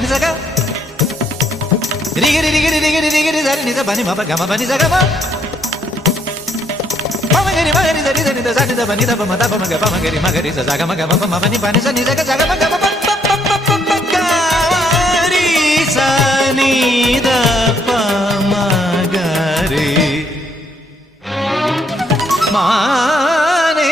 bani saka Rigiri rigiri rigiri rigiri zari ni bani ma gama bani saka ma. Magari zari zari da zari da bani da bama da bama ga bama gari magari sa zaga ma gama bama bani bani sa ni zaga zaga ma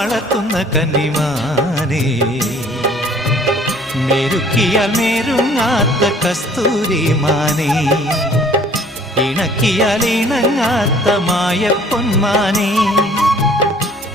വളർത്തുന്ന കന്നിമാനേ. മെരുക്കിയാൽ മേരുങ്ങാത്ത കസ്തൂരി മാനേ ഇണക്കിയാൽ ഇണങ്ങാത്ത മായ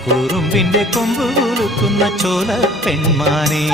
കുറുമ്പിന്റെ കൊമ്പ് കുലുക്കുന്ന ചോല പെൺമാനേ.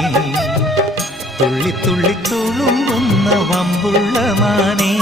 തുള്ളി തുള്ളി തുളുമ്പുന്ന വമ്പുള്ള മാനേ.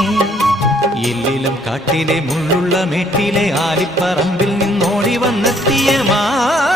എല്ലിലും കാട്ടിലെ മുള്ളുള്ള മേട്ടിലെ ആലിപ്പറമ്പിൽ നിന്നോടി വന്നെത്തിയ മാനേ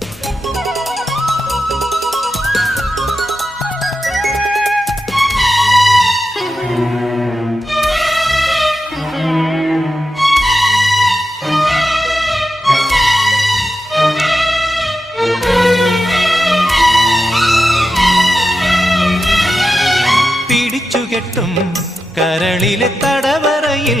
പിടിച്ചുകെട്ടും കരളിലെ തടവറയിൽ.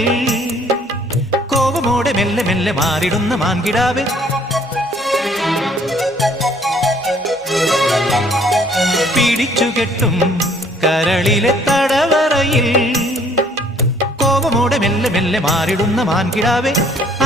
കോപമോടെ മെല്ലെ മെല്ലെ മാറിടുന്ന മാൻകിടാവ്. പിടിച്ചുകെട്ടും കരളിലെ തടവറയിൽ. കോപമോടെ മെല്ലെ മെല്ലെ മാറിടുന്ന മാൻകിടാവ്.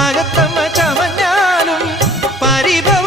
അകത്തമ്മ ചമഞ്ഞാലും പരിഭവം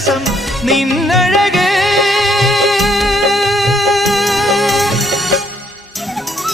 രസം നിന്നഴകേ.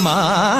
മാനേ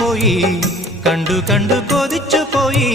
കൊതിച്ചുപോയി കണ്ടു കണ്ടു കൊതിച്ചു പോയി.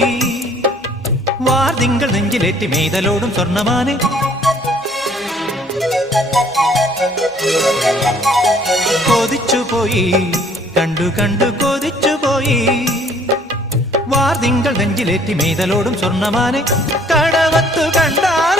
വാർതിങ്കൾ നെഞ്ചിലേറ്റി മെയ്തലോടും കൊതിച്ചു പോയി കണ്ടു കണ്ടു കൊതിച്ചു പോയി. വാർതിങ്കൾ നെഞ്ചിലേറ്റി മെയ്തലോടും സ്വർണമാന്. കടവത്തു കണ്ടാലോ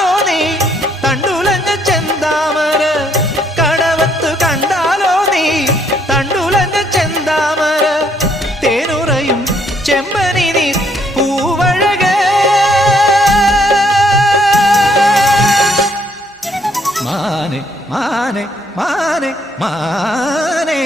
മാനെ മാനെ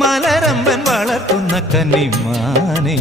മലരമ്പൻ വളർത്തുന്ന കന്നി മാനെ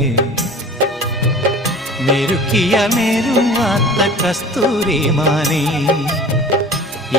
മെരുക്കിയ മെരുങ്ങാത്ത കസ്തൂരി മാനെ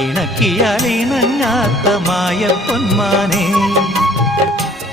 ഇണക്കിയാൽ ഇണങ്ങാത്ത മായ പൊന്മാനെ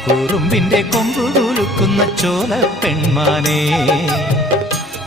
കുറുമ്പിന്റെ കൊമ്പു കുലുക്കുന്ന ചോല പെൺമാനെ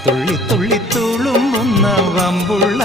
തുള്ളി തുള്ളി തുളുമ്പുന്ന വമ്പുള്ള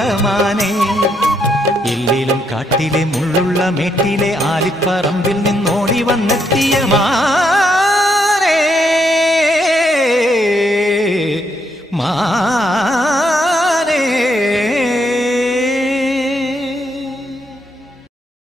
എല്ലിലും കാട്ടിലെ മുള്ളുള്ള മേട്ടിലെ ആലിപ്പറമ്പിൽ നിന്നോടി വന്നെത്തിയ മാ.